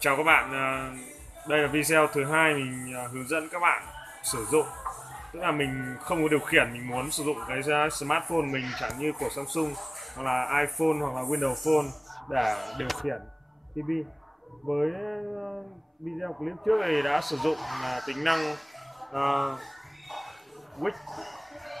Chào các bạn, à, đây là video thứ hai mình à, hướng dẫn các bạn sử dụng. Tức là mình không có điều khiển, mình muốn sử dụng cái à, smartphone mình chẳng như của Samsung hoặc là iPhone hoặc là Windows Phone để điều khiển TV Với video clip trước thì đã sử dụng là tính năng uh, Quick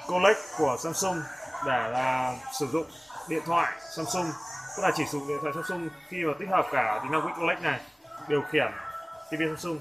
Collect của Samsung để là sử dụng điện thoại Samsung. Tức là chỉ sử dụng điện thoại Samsung khi mà tích hợp cả tính năng Quick Collect này điều khiển TV Samsung.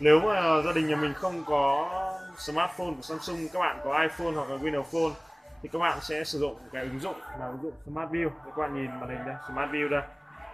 Nếu mà gia đình nhà mình không có smartphone của Samsung, các bạn có iPhone hoặc là Windows Phone, thì các bạn sẽ sử dụng cái ứng dụng là ứng dụng Smart View. Các bạn nhìn màn hình đây, Smart View đây.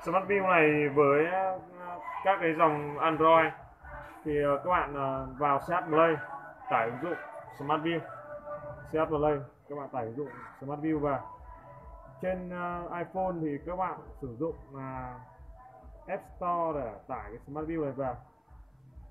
Smart View này với ờ, các cái dòng Android thì ờ, các bạn ờ, vào CH Play, tải ứng dụng Smart View. CH Play, các bạn tải ứng dụng Smart View vào. Trên iPhone thì các bạn sử dụng là App Store để tải cái Smart View này vào.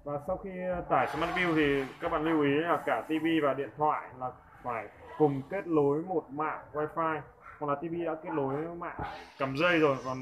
Và sau khi ờ, tải Smart View thì các bạn lưu ý là cả TV và điện thoại là phải cùng kết nối một mạng Wi-Fi. Hoặc là TV đã kết nối mạng cầm dây rồi, còn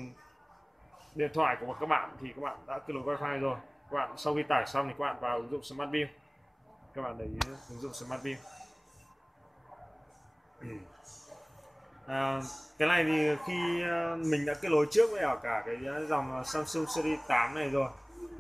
điện thoại của các bạn thì các bạn đã kết nối Wi-Fi rồi. Các bạn sau khi tải xong thì các bạn vào ứng dụng Smart View. Các bạn để ý ứng dụng Smart View à, cái này thì khi ờ, mình đã kết nối trước với cả cái dòng Samsung Series 8 này rồi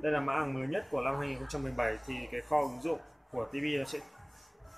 đây là mã hàng mới nhất của năm 2017 thì cái kho ứng dụng của TV nó sẽ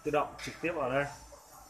tự động trực tiếp ở đây.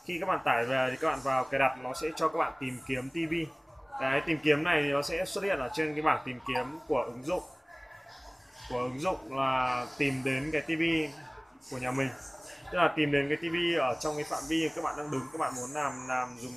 Khi các bạn tải về thì các bạn vào cài đặt nó sẽ cho các bạn tìm kiếm TV cái tìm kiếm này thì nó sẽ xuất hiện ở trên cái bảng tìm kiếm của ứng dụng. Của ứng dụng là tìm đến cái TV của nhà mình tức là tìm đến cái TV ở trong cái phạm vi các bạn đang đứng các bạn muốn làm làm dùng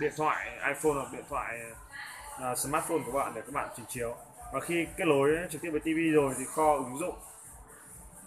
điện thoại iPhone hoặc điện thoại uh, smartphone của bạn để các bạn trình chiếu. Và khi kết nối trực tiếp với TV rồi thì kho ứng dụng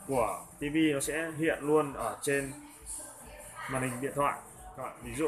của TV nó sẽ hiện luôn ở trên màn hình điện thoại. Các bạn ví dụ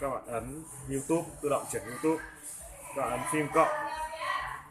các bạn ấn YouTube tự động chuyển YouTube. Các bạn ấn phim cộng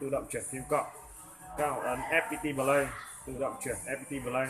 tự động chuyển phim cộng. Các bạn ấn FPT Play tự động chuyển FPT Play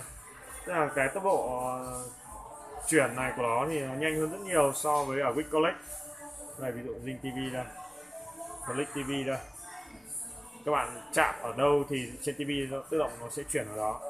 tức là cái tốc độ ờ, chuyển này của nó thì nó nhanh hơn rất nhiều so với ở Quick Collect. Này ví dụ Zing TV đây. Click TV đây. Các bạn chạm ở đâu thì trên TV nó tự động nó sẽ chuyển ở đó.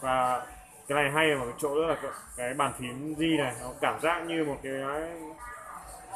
Và cái này hay ở cái chỗ nữa là cái bàn phím G này, nó cảm giác như một cái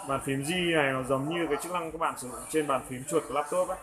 bàn phím G này nó giống như cái chức năng các bạn sử dụng trên bàn phím chuột của laptop ấy.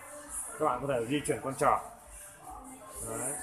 Các bạn có thể di chuyển con trỏ. Đấy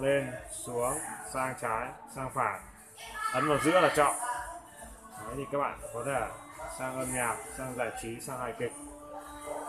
lên xuống sang trái sang phải. Ấn vào giữa là chọn. Đấy thì các bạn có thể sang âm nhạc sang giải trí sang hài kịch.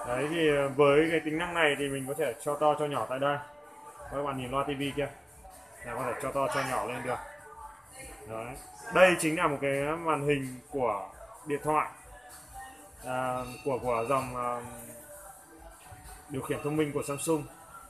Đấy thì ờ, với cái tính năng này thì mình có thể cho to cho nhỏ tại đây. Các bạn nhìn loa tivi kia. Là có thể cho to cho nhỏ lên được. Đấy. Đây chính là một cái màn hình của điện thoại à, của của dòng à, điều khiển thông minh của Samsung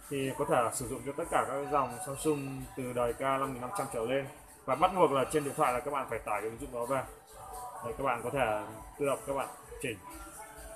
thì có thể sử dụng cho tất cả các dòng Samsung từ đời K5500 trở lên. Và bắt buộc là trên điện thoại là các bạn phải tải cái ứng dụng đó về. Để các bạn có thể tự động các bạn chỉnh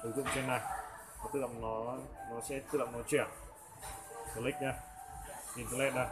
ứng dụng trên này. Nó tự động nó nó sẽ tự động nó chuyển. Click nha nhìn lên đây.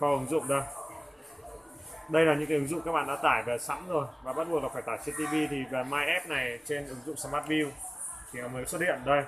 Kho ứng dụng đây. Đây là những cái ứng dụng các bạn đã tải về sẵn rồi. Và bắt buộc là phải tải trên TV thì về My App này trên ứng dụng Smart View thì nó mới xuất hiện. Đây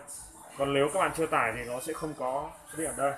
còn nếu các bạn chưa tải thì nó sẽ không có xuất hiện đây.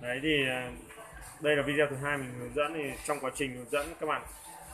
Đấy thì à, đây là video thứ hai mình hướng dẫn. Thì trong quá trình hướng dẫn các bạn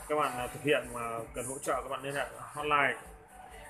các bạn à, thực hiện mà cần hỗ trợ các bạn liên hệ hotline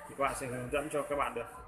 thì các bạn sẽ hướng dẫn cho các bạn được.